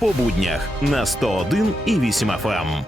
по буднях на 101 і 8 FM.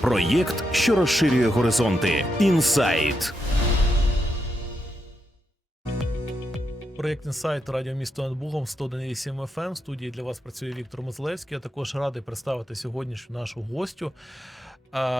Проєкт, що розширює горизонти. Інсайт. Проєкт інсайт радіо місто над Бугом 101,8 FM. В студії для вас працює Віктор Мозлевський. Я також радий представити сьогоднішню нашу гостю.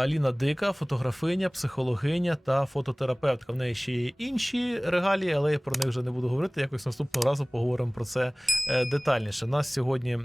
Ліна Дика, фотографиня, психологиня та фототерапевтка. В неї ще є інші регалії, але я про них вже не буду говорити. Якось наступного разу поговоримо про це е, детальніше. У нас сьогодні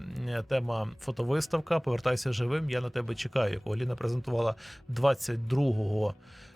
тема фотовиставка. Повертайся живим. Я на тебе чекаю, яку Ліна презентувала 22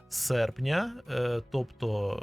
серпня, е, тобто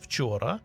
вчора.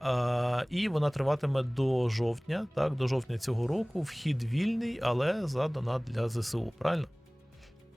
А, і вона триватиме до жовтня, так, до жовтня цього року. Вхід вільний, але за донат для ЗСУ. Правильно?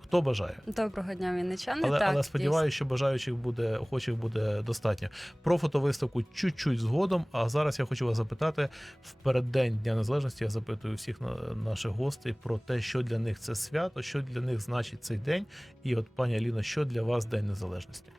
Хто бажає? Доброго дня, вінничани. Але, так, але сподіваюся, що бажаючих буде, охочих буде достатньо. Про фотовиставку чуть-чуть згодом. А зараз я хочу вас запитати в переддень Дня Незалежності. Я запитую всіх на- наших гостей про те, що для них це свято, що для них значить цей день. І от, пані Аліно, що для вас День Незалежності?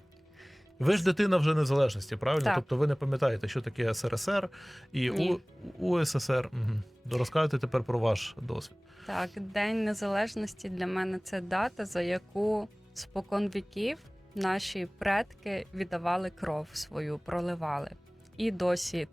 Ви ж дитина вже незалежності, правильно? Так. Тобто ви не пам'ятаєте, що таке СРСР і Ні. У, УССР. Угу. Розкажете тепер про ваш досвід. Так, День Незалежності для мене це дата, за яку спокон віків наші предки віддавали кров свою, проливали. І досі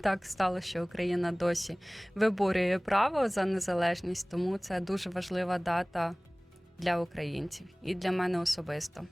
так стало, що Україна досі виборює право за незалежність, тому це дуже важлива дата для українців і для мене особисто.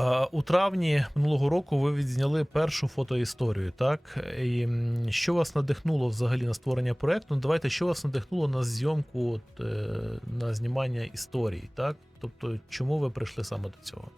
А, У травні минулого року ви відзняли першу фотоісторію, так? І що вас надихнуло взагалі на створення проекту? Ну, давайте, що вас надихнуло на зйомку, е, на знімання історій, так? Тобто, чому ви прийшли саме до цього?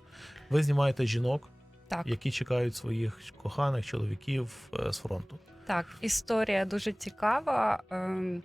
Ви знімаєте жінок, Так. які чекають своїх коханих чоловіків е, з фронту. Так, історія дуже цікава. Ем,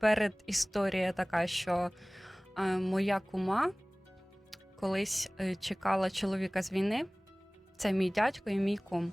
Перед історія така, що е, моя кума колись е, чекала чоловіка з війни. Це мій дядько і мій кум.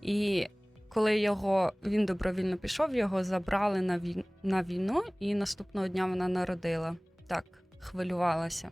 І коли його він добровільно пішов, його забрали на війну, на війну, і наступного дня вона народила. Так, хвилювалася.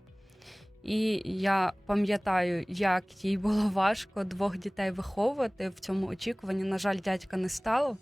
І я пам'ятаю, як їй було важко двох дітей виховувати в цьому очікуванні. На жаль, дядька не стало.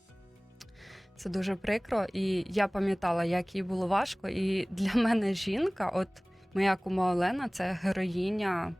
Це дуже прикро. І я пам'ятала, як їй було важко. І для мене жінка, от моя кума Олена, це героїня,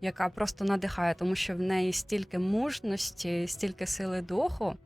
яка просто надихає, тому що в неї стільки мужності, стільки сили духу.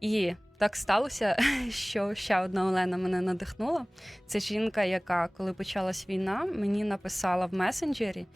І так сталося, що ще одна Олена мене надихнула. Це жінка, яка, коли почалась війна, мені написала в месенджері,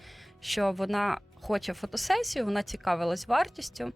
що вона хоче фотосесію, вона цікавилась вартістю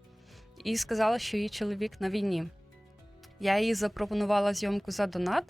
і сказала, що її чоловік на війні. Я їй запропонувала зйомку за донат.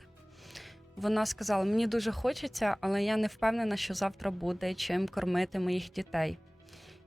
Вона сказала: мені дуже хочеться, але я не впевнена, що завтра буде чим кормити моїх дітей.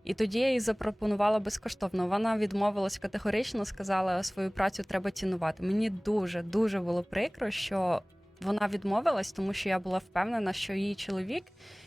І тоді я їй запропонувала безкоштовно. Вона відмовилась категорично, сказала, свою працю треба цінувати. Мені дуже дуже було прикро, що вона відмовилась, тому що я була впевнена, що її чоловік,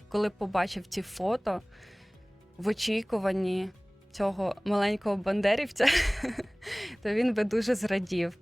коли побачив ці фото в очікуванні цього маленького бандерівця, то він би дуже зрадів.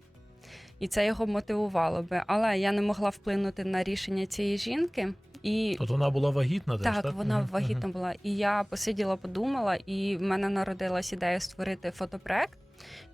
І це його мотивувало би. Але я не могла вплинути на рішення цієї жінки. І От вона була вагітна так, так? вона Мгм, вагітна була. І я посиділа, подумала, і в мене народилась ідея створити фотопроект,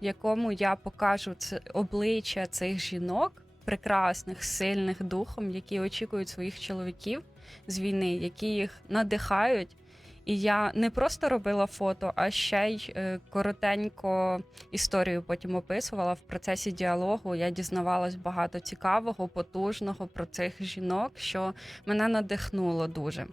в якому я покажу це обличчя цих жінок, прекрасних, сильних духом, які очікують своїх чоловіків з війни, які їх надихають. І я не просто робила фото, а ще й е, коротенько історію потім описувала в процесі діалогу. Я дізнавалась багато цікавого, потужного про цих жінок, що мене надихнуло дуже.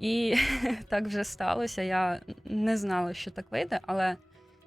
І так вже сталося. Я не знала, що так вийде, але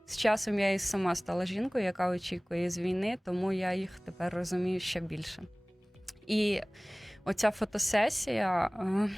з часом я і сама стала жінкою, яка очікує з війни, тому я їх тепер розумію ще більше. І оця фотосесія, е,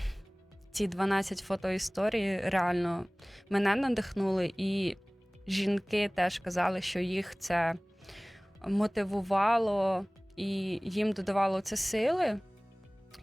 ці 12 фотоісторій реально мене надихнули, і жінки теж казали, що їх це мотивувало і їм додавало це сили,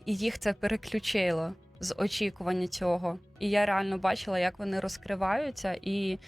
і їх це переключило з очікування цього. І я реально бачила, як вони розкриваються. І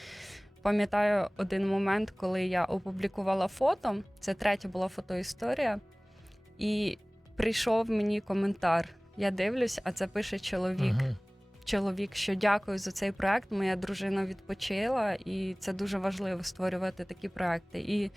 пам'ятаю один момент, коли я опублікувала фото. Це третя була фотоісторія, і прийшов мені коментар. Я дивлюсь, а це пише чоловік. Мгм. Чоловік, що дякую за цей проект. Моя дружина відпочила, і це дуже важливо створювати такі проекти. І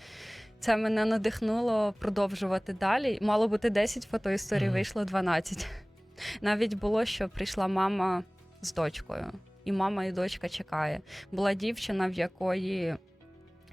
це мене надихнуло продовжувати далі. Мало бути 10 фотоісторій, Мгм. вийшло 12. Навіть було, що прийшла мама з дочкою, і мама і дочка чекає. Була дівчина, в якої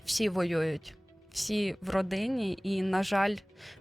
всі воюють, всі в родині, і, на жаль,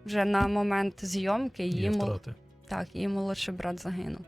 вже на момент зйомки втрати. Так, її молодший брат загинув.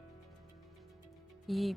І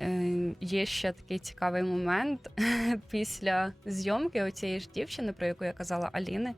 е, є ще такий цікавий момент. Після зйомки оцієї ж дівчини, про яку я казала Аліни,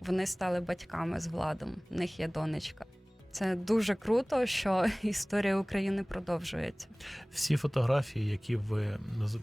вони стали батьками з владом. В них є донечка. Це дуже круто, що історія України продовжується. Всі фотографії, які ви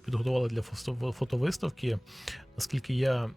підготували для фото- фотовиставки, наскільки я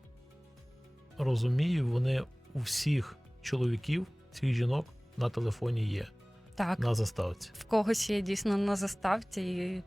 розумію, вони у всіх чоловіків, цих жінок на телефоні є Так, на заставці. в когось є дійсно на заставці, і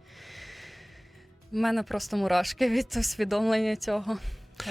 в мене просто мурашки від усвідомлення цього.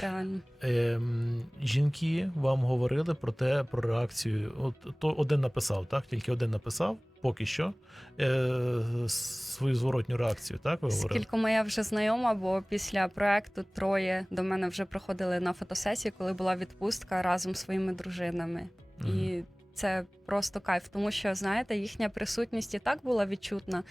Реально. Ем, жінки вам говорили про те, про реакцію. От то один написав, так? Тільки один написав, поки що. Е, свою зворотню реакцію, так? Ви говорили? кількома я вже знайома, бо після проекту троє до мене вже приходили на фотосесії, коли була відпустка разом з своїми дружинами. Мгм. І це просто кайф, тому що знаєте, їхня присутність і так була відчутна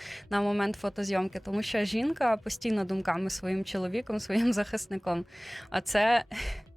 на момент фотозйомки, тому що жінка постійно думками своїм чоловіком, своїм захисником. А це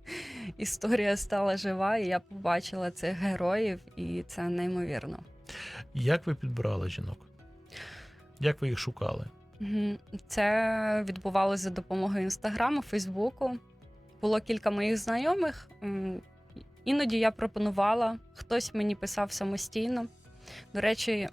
історія стала жива, і я побачила цих героїв, і це неймовірно. Як ви підбирали жінок? Як ви їх шукали? Це відбувалося за допомогою інстаграму, Фейсбуку. Було кілька моїх знайомих. Іноді я пропонувала, хтось мені писав самостійно. До речі,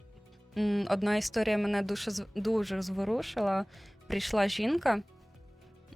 одна історія мене дуже, дуже зворушила. Прийшла жінка,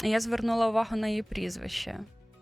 і я звернула увагу на її прізвище.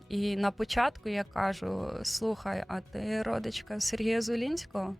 І на початку я кажу: слухай, а ти родичка Сергія Зулінського?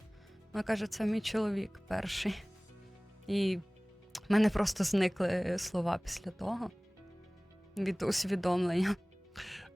Вона каже, це мій чоловік перший. І в мене просто зникли слова після того від усвідомлення.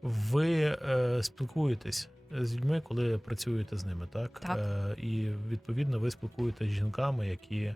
Ви е, спілкуєтесь з людьми, коли працюєте з ними, так? Так. Е, і відповідно ви спілкуєтесь з жінками, які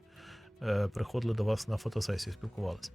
е, приходили до вас на фотосесію, спілкувалися.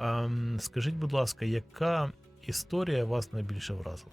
Ем, скажіть, будь ласка, яка історія вас найбільше вразила?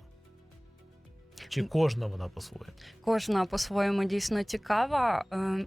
Чи кожна вона по-своєму? Кожна по-своєму дійсно цікава. Е,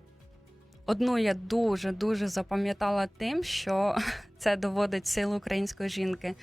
Одну я дуже дуже запам'ятала тим, що це доводить силу української жінки.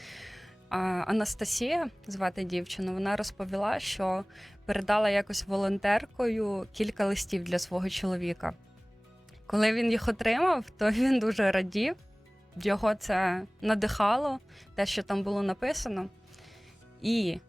Анастасія, звати дівчину, вона розповіла, що передала якось волонтеркою кілька листів для свого чоловіка. Коли він їх отримав, то він дуже радів. Його це надихало, те, що там було написано. І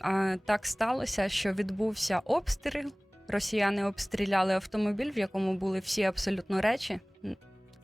а, так сталося, що відбувся обстріл. Росіяни обстріляли автомобіль, в якому були всі абсолютно речі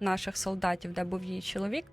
наших солдатів, де був її чоловік.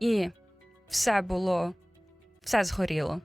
І все було, все згоріло.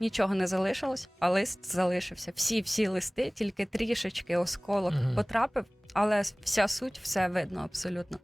Нічого не залишилось, а лист залишився. Всі всі листи, тільки трішечки осколок Мгм. потрапив, але вся суть все видно абсолютно.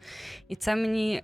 І це мені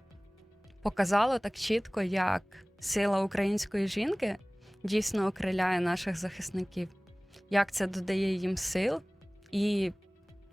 показало так чітко, як сила української жінки дійсно окриляє наших захисників, як це додає їм сил і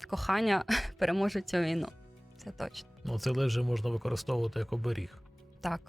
кохання переможе цю війну. Це точно. Ну, це лише можна використовувати як оберіг. Так.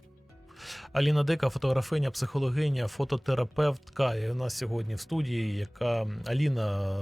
Аліна Дика, фотографиня, психологиня, фототерапевтка. І у нас сьогодні в студії, яка Аліна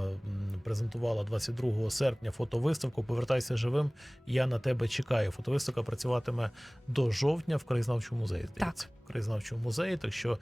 презентувала 22 серпня фотовиставку. Повертайся живим. Я на тебе чекаю. Фотовиставка працюватиме до жовтня в краєзнавчому музеї. Здається, в краєзнавчому музеї. Так що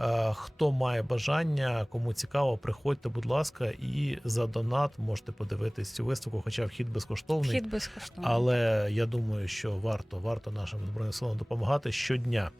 е, хто має бажання, кому цікаво, приходьте, будь ласка, і за донат можете подивитись цю виставку, хоча вхід безкоштовний. Вхід безкоштовний. Але я думаю, що варто варто нашим збройним силам допомагати щодня.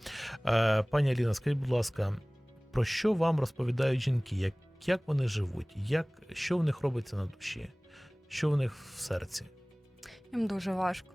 Е, пані Аліна, скажіть, будь ласка, про що вам розповідають жінки? Як, як вони живуть? Як, що в них робиться на душі? Що в них в серці? Їм дуже важко.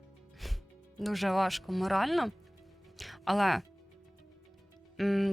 Дуже важко морально. Але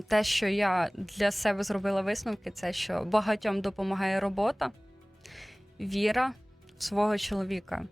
те, що я для себе зробила висновки, це що багатьом допомагає робота, віра в свого чоловіка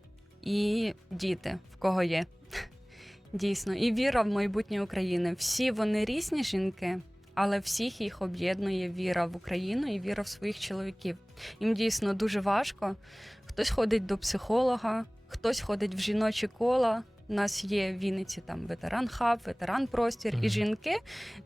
і діти, в кого є. Дійсно, і віра в майбутнє України. Всі вони різні жінки, але всіх їх об'єднує віра в Україну і віра в своїх чоловіків. Їм дійсно дуже важко. Хтось ходить до психолога, хтось ходить в жіночі кола, У нас є в Вінниці там ветеран хаб, ветеран простір Мгм. і жінки,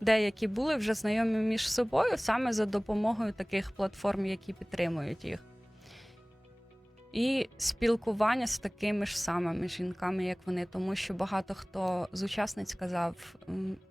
деякі були вже знайомі між собою саме за допомогою таких платформ, які підтримують їх. І спілкування з такими ж самими жінками, як вони, тому що багато хто з учасниць сказав,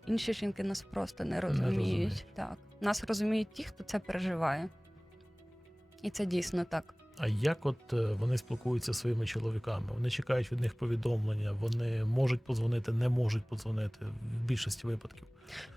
інші жінки нас просто не розуміють. розуміють. Так, нас розуміють ті, хто це переживає. І це дійсно так. А як от е, вони спілкуються зі своїми чоловіками? Вони чекають від них повідомлення, вони можуть подзвонити, не можуть подзвонити в більшості випадків.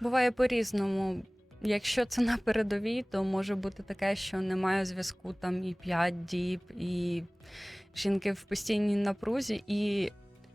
Буває по-різному. Якщо це на передовій, то може бути таке, що немає зв'язку там і 5 діб, і жінки в постійній напрузі, і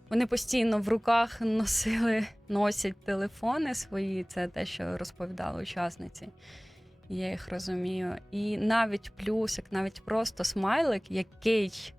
вони постійно в руках носили, носять телефони свої. Це те, що розповідали учасниці. Я їх розумію. І навіть плюсик, навіть просто смайлик, який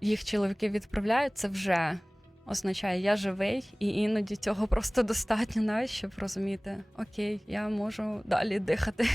їх чоловіки відправляють, це вже означає я живий, і іноді цього просто достатньо навіть, щоб розуміти, окей, я можу далі дихати.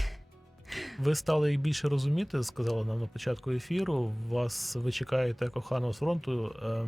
Ви стали їх більше розуміти, сказали нам на початку ефіру. Вас ви чекаєте коханого фронту. Е,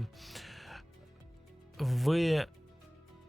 Ви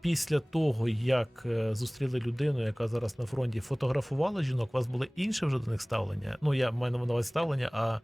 після того, як е, зустріли людину, яка зараз на фронті, фотографували жінок, у вас було інше вже до них ставлення? Ну, я маю на увазі ставлення, а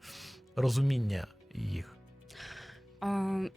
розуміння їх.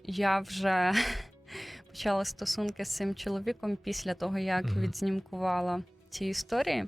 Я вже почала стосунки з цим чоловіком після того, як Мгм. відзнімкувала ці історії.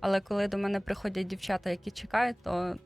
Але коли до мене приходять дівчата, які чекають, то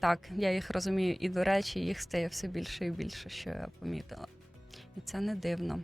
так, я їх розумію, і до речі, їх стає все більше і більше, що я помітила. І це не дивно.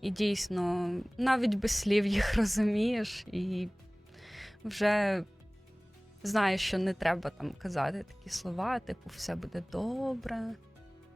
І дійсно, навіть без слів їх розумієш, і вже знаєш, що не треба там казати такі слова, типу, все буде добре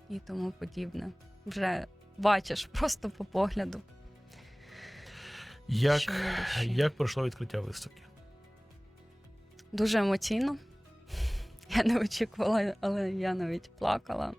і тому подібне. Вже бачиш просто по погляду. Як, як пройшло відкриття виставки? Дуже емоційно. Я не очікувала, але я навіть плакала.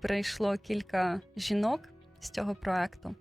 Прийшло кілька жінок з цього проекту.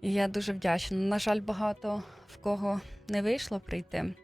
І я дуже вдячна. На жаль, багато в кого не вийшло прийти,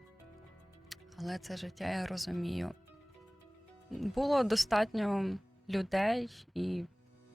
але це життя я розумію. Було достатньо людей, і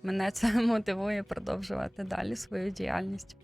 мене це мотивує продовжувати далі свою діяльність.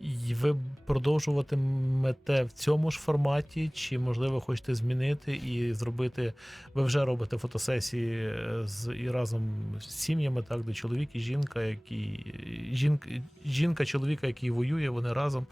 І ви продовжуватимете в цьому ж форматі, чи можливо хочете змінити і зробити? Ви вже робите фотосесії е, з і разом з сім'ями, так, де чоловік і жінка, які жінка, жінка, чоловіка, який воює, вони разом.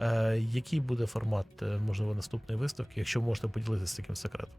Е, який буде формат, е, можливо, наступної виставки, якщо можете поділитися таким секретом?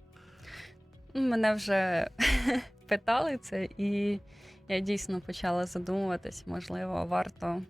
Мене вже питали це, і я дійсно почала задумуватись, можливо, варто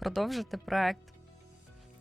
продовжити проект,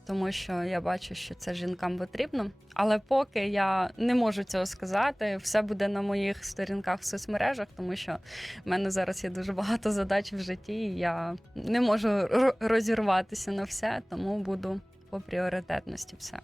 тому що я бачу, що це жінкам потрібно. Але поки я не можу цього сказати, все буде на моїх сторінках в соцмережах, тому що в мене зараз є дуже багато задач в житті, і я не можу розірватися на все, тому буду по пріоритетності все.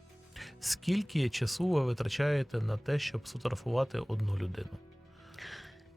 Скільки часу ви витрачаєте на те, щоб сфотографувати одну людину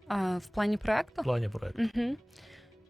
А, в плані проекту. в плані проекту? Угу.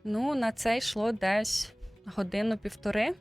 Ну, на це йшло десь годину-півтори.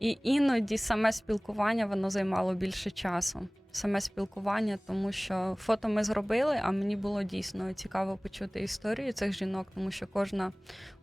І іноді саме спілкування воно займало більше часу. Саме спілкування, тому що фото ми зробили, а мені було дійсно цікаво почути історію цих жінок, тому що кожна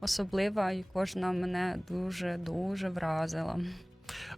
особлива і кожна мене дуже дуже вразила.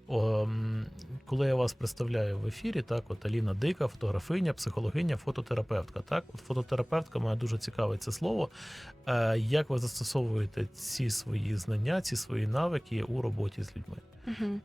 О, коли я вас представляю в ефірі, так, от Аліна Дика, фотографиня, психологиня, фототерапевтка. Так, от фототерапевтка мене дуже цікавить це слово. Е, як ви застосовуєте ці свої знання, ці свої навики у роботі з людьми? Угу.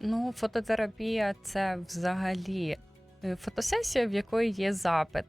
Ну, фототерапія це взагалі е, фотосесія, в якої є запит.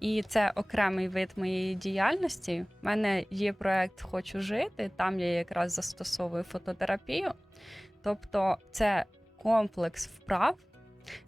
І це окремий вид моєї діяльності. У мене є проект Хочу жити. Там я якраз застосовую фототерапію. Тобто, це комплекс вправ,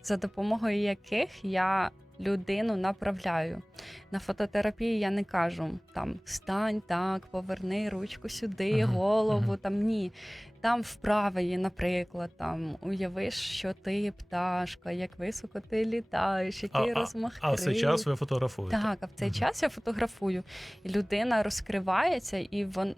за допомогою яких я людину направляю. На фототерапії я не кажу там стань так, поверни ручку сюди, Мгм, голову. мгм. Там ні. Там вправи є, наприклад, там уявиш, що ти пташка, як високо ти літаєш, який розмах А в цей час ви фотографуєте. Так, а в цей Мгм. час я фотографую, і людина розкривається, і вон,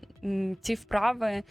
ці вправи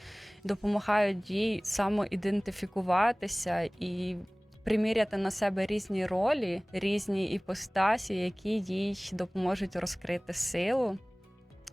допомагають їй самоідентифікуватися і приміряти на себе різні ролі, різні іпостасі, які їй допоможуть розкрити силу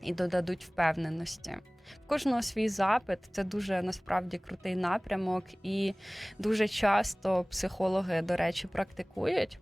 і додадуть впевненості. В кожного свій запит це дуже насправді крутий напрямок, і дуже часто психологи, до речі, практикують.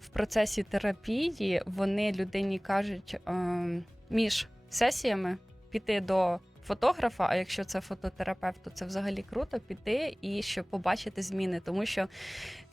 В процесі терапії вони людині кажуть ем, між сесіями піти до фотографа, а якщо це фототерапевт, то це взагалі круто піти і щоб побачити зміни, тому що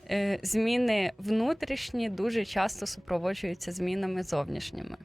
е, зміни внутрішні дуже часто супроводжуються змінами зовнішніми.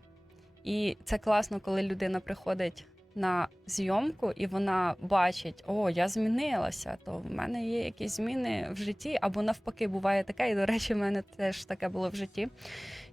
І це класно, коли людина приходить на зйомку і вона бачить, о, я змінилася, то в мене є якісь зміни в житті, або навпаки, буває таке, і до речі, в мене теж таке було в житті,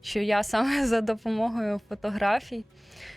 що я саме за допомогою фотографій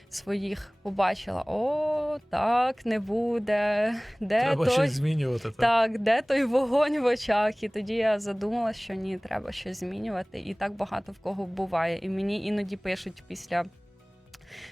своїх побачила: о, так, не буде, де Треба той щось змінювати. Так. так, де той вогонь в очах? І тоді я задумала, що ні, треба щось змінювати. І так багато в кого буває. І мені іноді пишуть після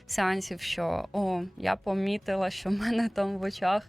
сеансів, що о, я помітила, що в мене там в очах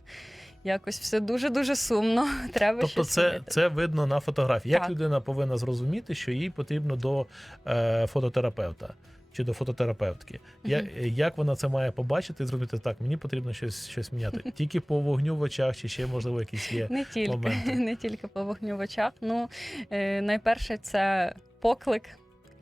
якось все дуже-дуже сумно. Треба Тобто, щось це, робити. це видно на фотографії. Як Так. людина повинна зрозуміти, що їй потрібно до е, фототерапевта чи до фототерапевтки? Я, Мгм. як вона це має побачити і зробити так? Мені потрібно щось, щось міняти. Тільки по вогню в очах, чи ще можливо якісь є. Не тільки, моменти. не тільки по вогню в очах. Ну, е, найперше, це поклик.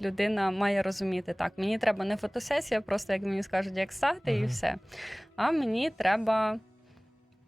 Людина має розуміти, так, мені треба не фотосесія, просто як мені скажуть, як стати, і все. А мені треба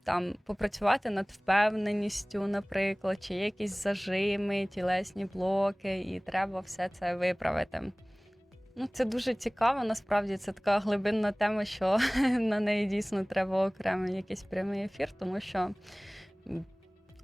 там попрацювати над впевненістю, наприклад, чи є якісь зажими, тілесні блоки, і треба все це виправити. Ну, це дуже цікаво. Насправді це така глибинна тема, що на неї дійсно треба окремий якийсь прямий ефір, тому що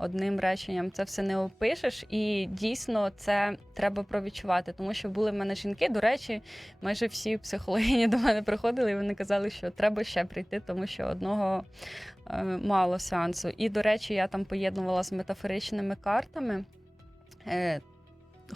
одним реченням це все не опишеш, і дійсно це треба провідчувати. Тому що були в мене жінки. До речі, майже всі психологині до мене приходили, і вони казали, що треба ще прийти, тому що одного е, мало сеансу. І, до речі, я там поєднувала з метафоричними картами. Е,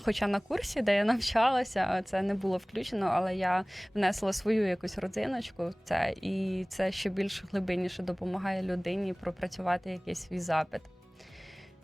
Хоча на курсі, де я навчалася, це не було включено, але я внесла свою якусь родзиночку в це, і це ще більш глибинніше допомагає людині пропрацювати якийсь свій запит.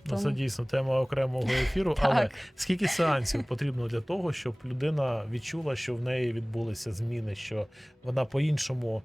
Ну, це дійсно тема окремого ефіру. Але скільки сеансів потрібно для того, щоб людина відчула, що в неї відбулися зміни, що вона по-іншому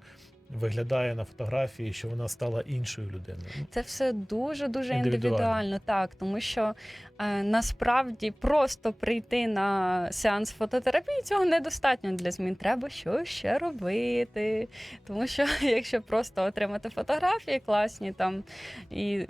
виглядає на фотографії, що вона стала іншою людиною? Це все дуже дуже Індивідуально. індивідуально, так тому що е, насправді просто прийти на сеанс фототерапії цього недостатньо для змін. Треба щось ще робити. Тому що якщо просто отримати фотографії класні там і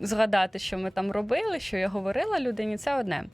згадати, що ми там робили, що я говорила людині, це одне.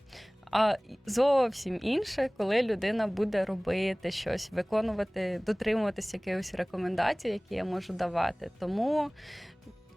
А зовсім інше, коли людина буде робити щось, виконувати, дотримуватися якихось рекомендацій, які я можу давати. Тому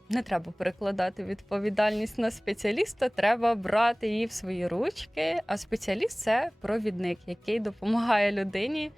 не треба перекладати відповідальність на спеціаліста, треба брати її в свої ручки. А спеціаліст це провідник, який допомагає людині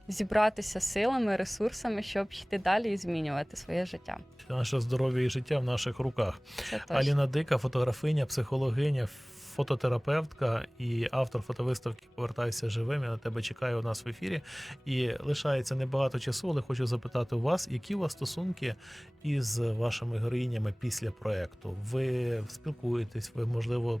зібратися силами, ресурсами, щоб йти далі і змінювати своє життя. Наше здоров'я і життя в наших руках. Це. Аліна Дика, фотографиня, психологиня, фототерапевтка і автор фотовиставки Повертайся живим. Я на тебе чекаю у нас в ефірі. І лишається небагато часу, але хочу запитати у вас, які у вас стосунки із вашими героїнями після проекту? Ви спілкуєтесь, ви можливо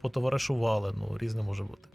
потоваришували? Ну різне може бути.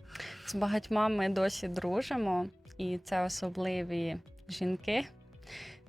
З багатьма ми досі дружимо, і це особливі жінки.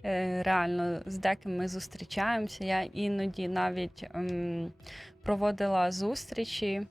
Е, Реально, з деким ми зустрічаємося. Я іноді навіть ем, проводила зустрічі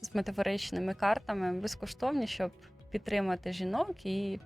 з метафоричними картами безкоштовні, щоб підтримати жінок. І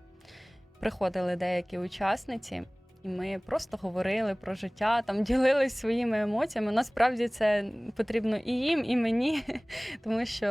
приходили деякі учасниці, і ми просто говорили про життя, там ділились своїми емоціями. Насправді це потрібно і їм, і мені, тому що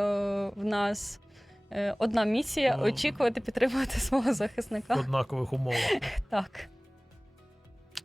в нас е, одна місія Ну, очікувати, підтримувати свого захисника. В однакових умовах. Так.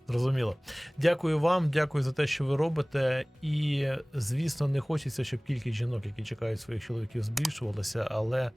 Зрозуміло. Дякую вам, дякую за те, що ви робите. І звісно, не хочеться, щоб кількість жінок, які чекають своїх чоловіків, збільшувалася. Але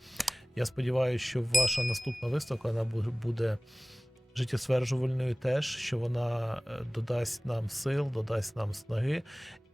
я сподіваюся, що ваша наступна виставка вона бу- буде життєстверджувальною теж, що вона е, додасть нам сил, додасть нам снаги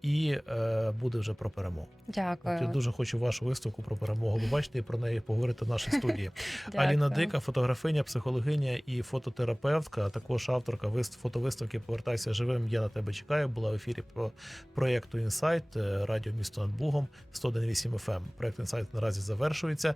і е, буде вже про перемогу. От Я Дякую. дуже хочу вашу виставку про перемогу побачити і про неї поговорити в нашій студії. Аліна Дика, фотографиня, психологиня і фототерапевтка, а також авторка вист- фотовиставки Повертайся живим. Я на тебе чекаю. Була в ефірі про проєкту Інсайт радіо місто над Бугом 101.8 FM. Проєкт Інсайт наразі завершується.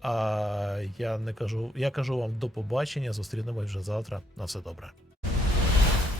А я не кажу, я кажу вам до побачення. Зустрінемось вже завтра. На все добре.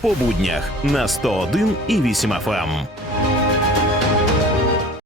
По буднях на 101 і 8 FM.